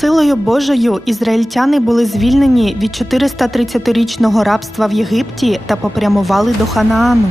силою Божою ізраїльтяни були звільнені від 430-річного рабства в Єгипті та попрямували до Ханаану.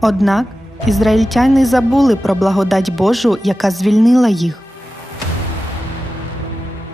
Однак ізраїльтяни забули про благодать Божу, яка звільнила їх.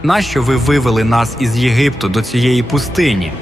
Нащо ви вивели нас із Єгипту до цієї пустині?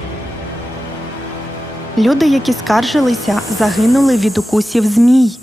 Люди, які скаржилися, загинули від укусів змій.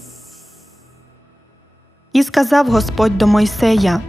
І сказав Господь до Мойсея: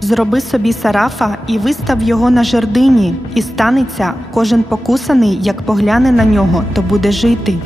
Зроби собі сарафа і вистав його на жердині, і станеться кожен покусаний, як погляне на нього, то буде жити.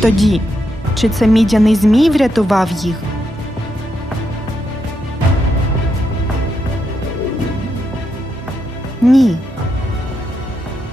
Тоді, чи це мідяний змій врятував їх? Ні.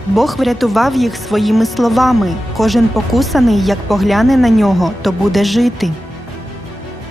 Бог врятував їх своїми словами кожен покусаний, як погляне на нього, то буде жити.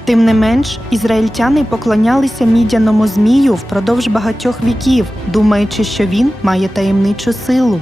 Тим не менш, ізраїльтяни поклонялися мідяному змію впродовж багатьох віків, думаючи, що він має таємничу силу.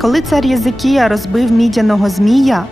Коли цар Єзикія розбив мідяного змія,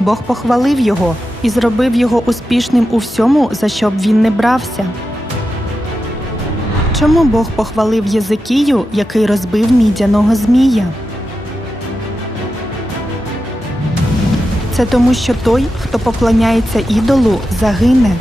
Бог похвалив його і зробив його успішним у всьому, за що б він не брався. Чому Бог похвалив Єзикію, який розбив мідяного змія? Це тому, що той, хто поклоняється ідолу, загине.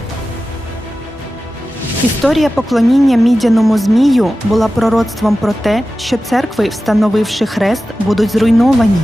Історія поклоніння мідяному змію була пророцтвом про те, що церкви, встановивши хрест, будуть зруйновані.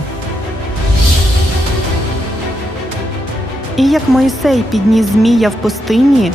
І як Моїсей підніс змія в пустині,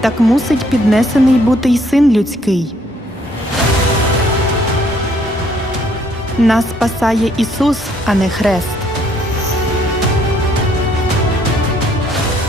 так мусить піднесений бути й син людський. Нас спасає Ісус, а не хрест.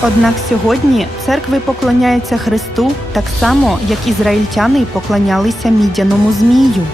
Однак сьогодні церкви поклоняються Христу так само, як ізраїльтяни поклонялися мідяному змію.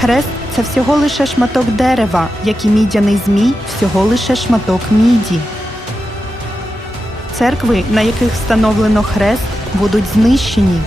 Хрест це всього лише шматок дерева, як і мідяний змій всього лише шматок міді. Церкви, на яких встановлено хрест, будуть знищені.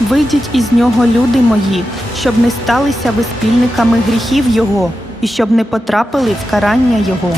Вийдіть із нього, люди мої, щоб не сталися ви спільниками гріхів Його і щоб не потрапили в карання Його.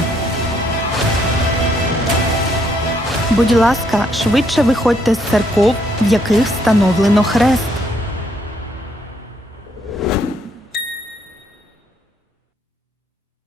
Будь ласка, швидше виходьте з церков, в яких встановлено хрест.